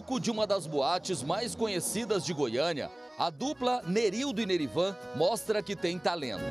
palco de uma das boates mais conhecidas de Goiânia, a dupla Nerildo e Nerivan mostra que tem talento.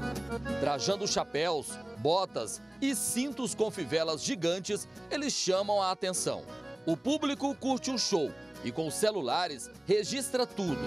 Trajando chapéus, botas e cintos com fivelas gigantes, eles chamam a atenção. O público curte o show e com celulares registra tudo.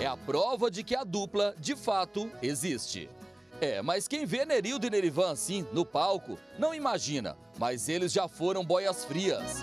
É a prova de que a dupla, de fato, existe. É, mas quem vê Nerildo e Nerivan assim, no palco, não imagina, mas eles já foram boias frias.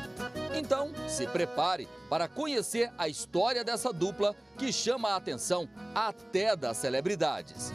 Então, se prepare para conhecer a história dessa dupla que chama a atenção até das celebridades.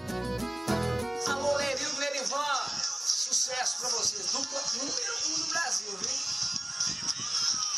Alô, Nerildo Nerivan, sucesso pra vocês. Dupla número um do Brasil, viu?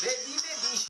Bebi, bebi.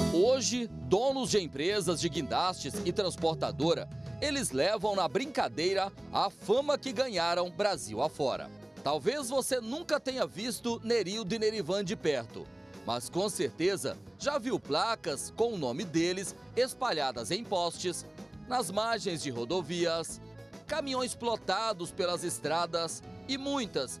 Hoje, donos de empresas de guindastes e transportadora, eles levam na brincadeira a fama que ganharam Brasil afora. Talvez você nunca tenha visto Nerildo e Nerivan de perto, mas com certeza já viu placas com o nome deles espalhadas em postes, nas margens de rodovias, caminhões plotados pelas estradas e muitas,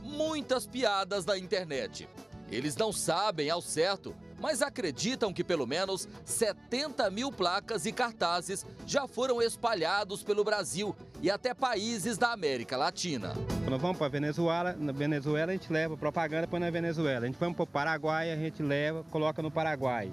muitas piadas na internet. Eles não sabem ao certo, mas acreditam que pelo menos 70 mil placas e cartazes já foram espalhados pelo Brasil e até países da América Latina. Quando vamos para Venezuela, na Venezuela a gente leva propaganda para na Venezuela. A gente vamos para o Paraguai, a gente leva, coloca no Paraguai.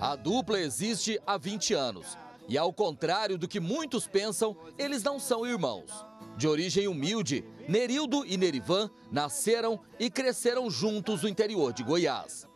A dupla existe há 20 anos. E ao contrário do que muitos pensam, eles não são irmãos. De origem humilde, Nerildo e Nerivan nasceram e cresceram juntos no interior de Goiás.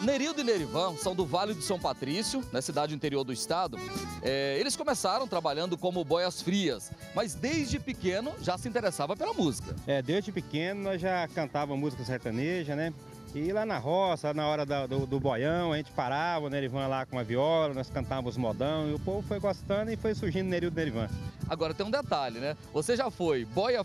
Nerildo e Nerivan são do Vale de São Patrício, na cidade interior do estado. É, eles começaram trabalhando como boias frias, mas desde pequeno já se interessava pela música. É, desde pequeno nós já cantávamos música sertaneja, né? E lá na roça, na hora da, do, do, boião, a gente parava, o Nerivan lá com a viola, nós cantávamos modão, e o povo foi gostando e foi surgindo Nerildo Nerivan. Agora tem um detalhe, né? Você já foi boia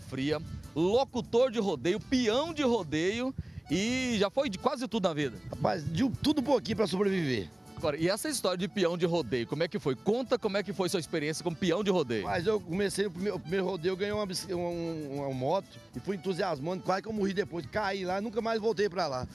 fria, locutor de rodeio, peão de rodeio e já foi de quase tudo na vida. Rapaz, de tudo um pouquinho para sobreviver. Agora, e essa história de peão de rodeio, como é que foi? Conta como é que foi sua experiência como peão de rodeio. Mas eu comecei o primeiro, o primeiro rodeio, ganhei uma, uma, uma, moto e fui entusiasmando, quase que eu morri depois. Caí lá, nunca mais voltei para lá.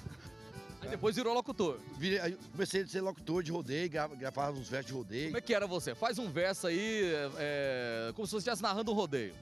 Aí depois virou locutor. Virei, comecei a ser locutor de rodeio, gravava uns versos de rodeio. Como é que era você? Faz um verso aí, é, como se você estivesse narrando um rodeio.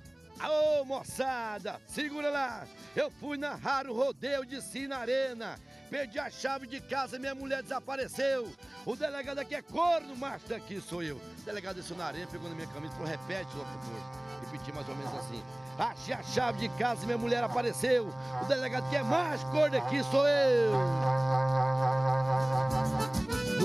Ô moçada, segura lá! Eu fui narrar o rodeio de Sinarena. Perdi a chave de casa, minha mulher desapareceu. O delegado aqui é corno, macho daqui sou eu. O delegado de Sinarena pegou na minha camisa e falou: repete, locutor. Repeti mais ou menos assim. Achei a chave de casa e minha mulher apareceu. O delegado que é mais corno aqui sou eu.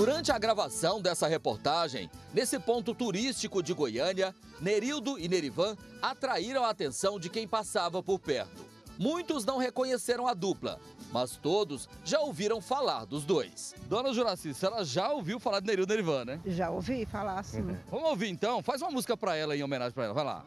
Durante a gravação dessa reportagem, nesse ponto turístico de Goiânia, Nerildo e Nerivan atraíram a atenção de quem passava por perto. Muitos não reconheceram a dupla, mas todos já ouviram falar dos dois. Dona Juraci, a senhora já ouviu falar de Nerildo e Nerivan, né? Já ouvi falar, sim. Vamos ouvir então? Faz uma música pra ela em homenagem pra ela, vai lá.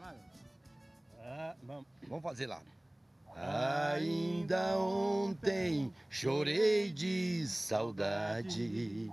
Ah, vamos fazer lá. Ainda ontem chorei de saudade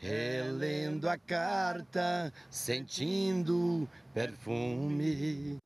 relendo a carta, sentindo perfume.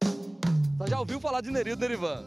Você já ouviu falar de Nerildo Nerivan?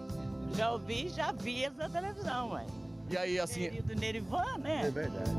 Já ouvi, já vi essa televisão, mãe. E aí, assim... Nerildo Nerivan, né? É verdade.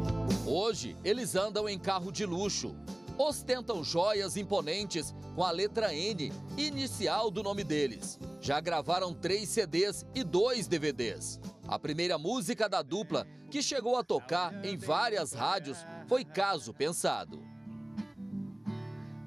Hoje, eles andam em carro de luxo. Ostentam joias imponentes com a letra N, inicial do nome deles. Já gravaram três CDs e dois DVDs. A primeira música da dupla, que chegou a tocar em várias rádios, foi Caso Pensado.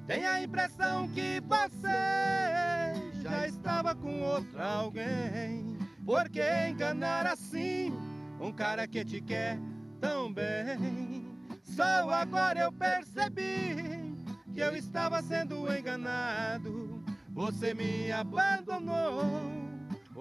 Tenho a impressão que você já estava com outra alguém. Por que enganar assim um cara que te quer tão bem? Só agora eu percebi que eu estava sendo enganado. Você me abandonou,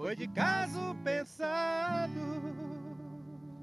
foi de caso pensado.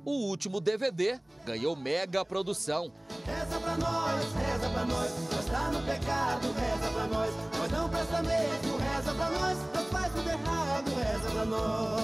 O último DVD ganhou mega produção. Reza pra nós, reza pra nós, nós tá no pecado, reza pra nós, nós não presta mesmo, reza pra nós, nós faz tudo errado, reza pra nós.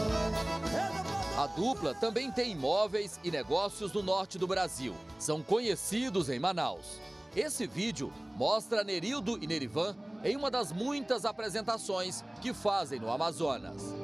Reza pra nós. A dupla também tem imóveis e negócios no norte do Brasil. São conhecidos em Manaus. Esse vídeo mostra Nerildo e Nerivan em uma das muitas apresentações que fazem no Amazonas.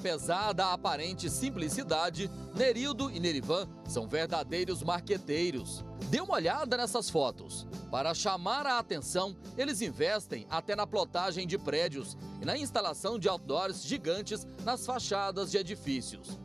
Apesar da aparente simplicidade, Nerildo e Nerivan são verdadeiros marqueteiros. Dê uma olhada nessas fotos. Para chamar a atenção, eles investem até na plotagem de prédios e na instalação de outdoors gigantes nas fachadas de edifícios.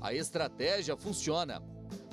A estratégia funciona.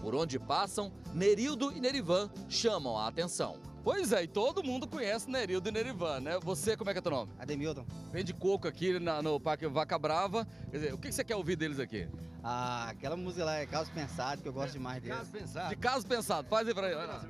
Por onde passam, Nerildo e Nerivan chamam a atenção. Pois é, e todo mundo conhece Nerildo e Nerivan, né? Você, como é que é teu nome? Ademilton. Vende coco aqui na- no Parque Vaca Brava. Quer dizer, o que que você quer ouvir deles aqui? Ah, aquela música lá é Caso Pensado, que eu gosto demais dele. Caso pensado. De caso pensado, faz aí pra ele. vai lá.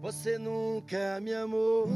Você nunca me amou.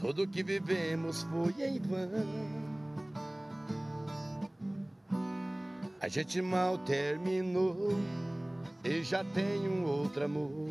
Tudo que vivemos foi em vão. A gente mal terminou e já tem um outro amor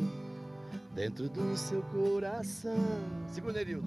dentro do seu coração. Segunda, Nerildo.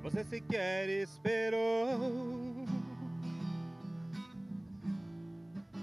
Você sequer esperou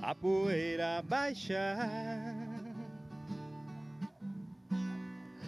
a poeira baixar.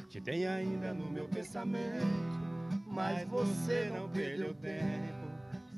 Te tem ainda no meu pensamento, mas você não perdeu tempo.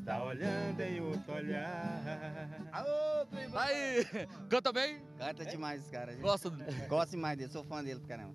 Está olhando em outro olhar. Aí, canta bem? Canta demais cara. Gosta do... Gosto demais dele, sou fã dele pra caramba.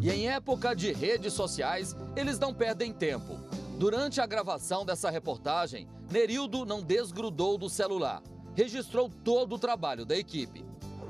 E em época de redes sociais, eles não perdem tempo. Durante a gravação dessa reportagem, Nerildo não desgrudou do celular. Registrou todo o trabalho da equipe.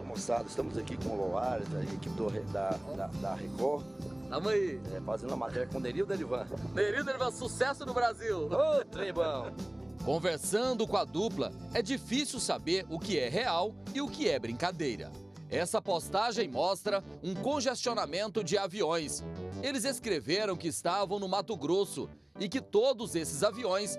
Moçada, estamos aqui com o Loares, a equipe do, da, da, da Record, Tamo aí. é, fazendo a matéria com o Nerildo Derivan. Nerildo, ele vai sucesso no Brasil. Ô, trem bom! Conversando com a dupla, é difícil saber o que é real e o que é brincadeira. Essa postagem mostra um congestionamento de aviões. Eles escreveram que estavam no Mato Grosso e que todos esses aviões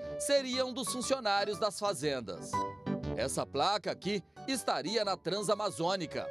seriam dos funcionários das fazendas. Essa placa aqui estaria na Transamazônica.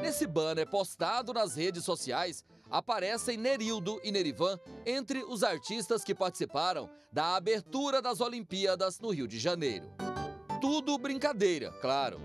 Nesse banner postado nas redes sociais, aparecem Nerildo e Nerivan entre os artistas que participaram da abertura das Olimpíadas no Rio de Janeiro. Tudo brincadeira, claro.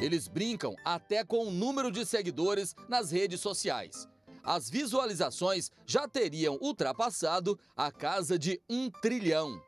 Eles brincam até com o número de seguidores nas redes sociais. As visualizações já teriam ultrapassado a casa de um trilhão.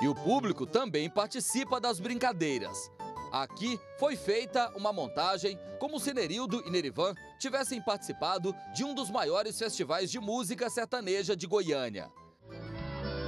E o público também participa das brincadeiras. Aqui foi feita uma montagem como se Nerildo e Nerivan tivessem participado de um dos maiores festivais de música sertaneja de Goiânia.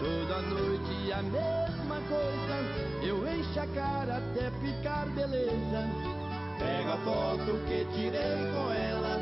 Toda noite a mesma coisa, eu encho a cara até ficar beleza. Pego a foto que tirei com ela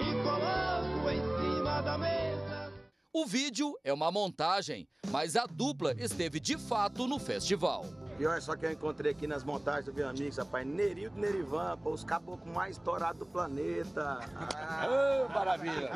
e coloco em cima da mesa. O vídeo é uma montagem, mas a dupla esteve de fato no festival. E olha só que eu encontrei aqui nas montagens do meu amigo, rapaz, Nerildo Nerivan, pô, os caboclos mais estourados do planeta. Ah, maravilha!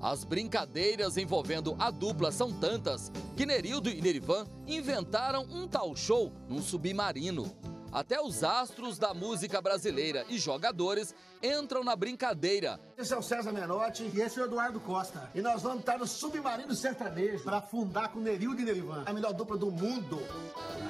As brincadeiras envolvendo a dupla são tantas que Nerildo e Nerivan inventaram um tal show num submarino. Até os astros da música brasileira e jogadores entram na brincadeira. Esse é o César Menotti e esse é o Eduardo Costa. E nós vamos estar no Submarino Sertanejo para afundar com Nerildo e Nerivan, a melhor dupla do mundo.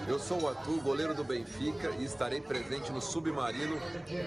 Eu sou o Arthur, goleiro do Benfica, e estarei presente no Submarino,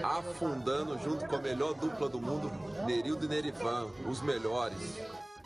afundando junto com a melhor dupla do mundo, Nerildo e Nerivan, os melhores.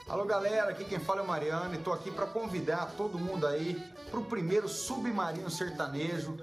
Alô galera, aqui quem fala é o Mariano e tô aqui para convidar todo mundo aí pro primeiro Submarino Sertanejo.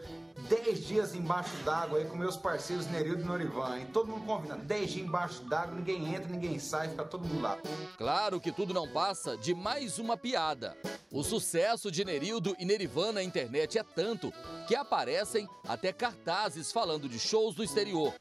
10 dias embaixo d'água aí com meus parceiros Nerildo e Norivan, hein? Todo mundo convidado. 10 dias embaixo d'água, ninguém entra, ninguém sai, fica todo mundo lá. Claro que tudo não passa de mais uma piada. O sucesso de Nerildo e Nerivan na internet é tanto que aparecem até cartazes falando de shows do exterior,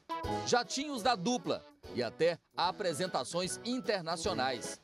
jatinhos da dupla e até apresentações internacionais.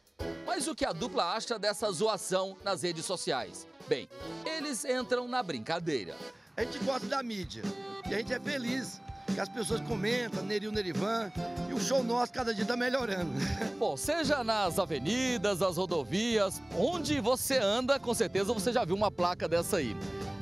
Mas o que a dupla acha dessa zoação nas redes sociais? Bem, eles entram na brincadeira. A gente gosta da mídia e a gente é feliz que as pessoas comentam, Neril Nerivan, e o show nosso cada dia tá melhorando. Bom, seja nas avenidas, as rodovias, onde você anda, com certeza você já viu uma placa dessa aí.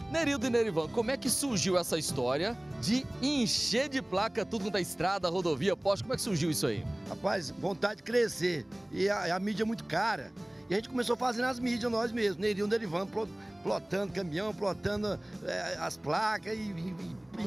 Nerildo e Nerivan, como é que surgiu essa história de encher de placa tudo na estrada, rodovia, poste? Como é que surgiu isso aí? Rapaz, vontade de crescer. E a, a mídia é muito cara. E a gente começou fazendo as mídias nós mesmos, Neril Nerivan, pro- plotando caminhão, plotando é, as placas e, e,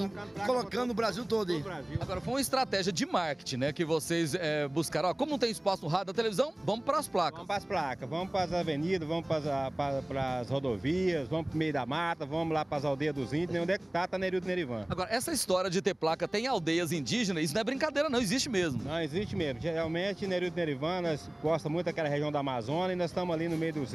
e placa colocando o Brasil todo aí. Agora, foi uma estratégia de marketing, né? Que vocês é, buscaram. Ó, como não tem espaço no rádio da televisão, vamos para as placas. Vamos para as placas, vamos para as avenidas, vamos para as rodovias, vamos para o meio da mata, vamos lá para as aldeias dos índios, né? onde é que tá, tá Nerildo Nerivan. Agora, essa história de ter placa tem aldeias indígenas, isso não é brincadeira, não, existe mesmo. Não, existe mesmo. Geralmente, Nerildo Nerivan, nós gosta muito daquela região da Amazônia e nós estamos ali no meio dos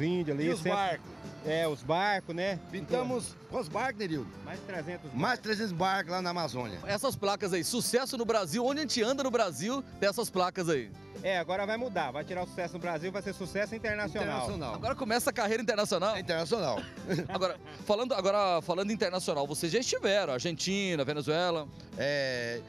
índios ali. E os sempre- barcos? É, os barcos, né? Pintamos com os barcos, Nerildo. Mais de 300 Mais de 300 barcos lá na Amazônia. Essas placas aí, sucesso no Brasil, onde a gente anda no Brasil, tem essas placas aí. É, agora vai mudar. Vai tirar o sucesso no Brasil, vai ser sucesso internacional. Agora começa a carreira internacional. internacional. agora, falando, agora, falando internacional, vocês já estiveram, Argentina, Venezuela. É,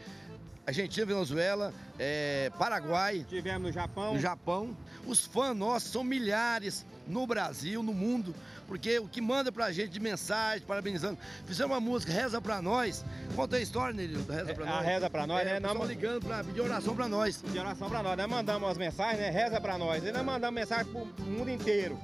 Argentina, Venezuela, é, Paraguai. Tivemos no Japão. No Japão. Os fãs nossos são milhares no Brasil, no mundo, porque o que manda pra gente de mensagem, parabenizando. Fizemos uma música, Reza Pra Nós. Conta a história, Nerildo, Reza Pra É, a Nós. Reza Pra Nós, é, né? o pessoal Nós- ligando pra pedir oração pra nós. De oração pra nós. Nós mandamos as mensagens, né? Reza pra nós. E nós mandamos mensagem pro mundo inteiro.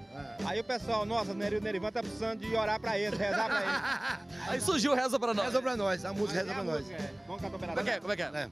Aí o pessoal, nossa, Nerildo Nerivan tá precisando de orar pra eles, rezar pra eles. Aí surgiu Reza Pra Nós. Reza Pra Nós, a música Mas Reza é Pra a Nós. música, é. Vamos cantar um Como é que é? Como é que é?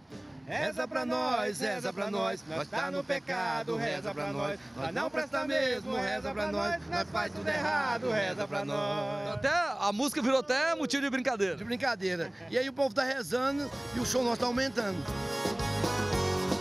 Reza pra nós, reza pra nós, nós tá no pecado, reza pra nós. Nós não presta mesmo, reza pra nós, nós faz tudo errado, reza pra nós. Até a música virou até motivo de brincadeira. De brincadeira. E aí o povo tá rezando e o show nosso tá aumentando.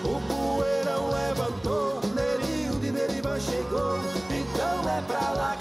O poeirão levantou, Nerinho de Neriva chegou, então é pra lá